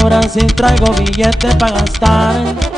ahora sí traigo billete para gastar.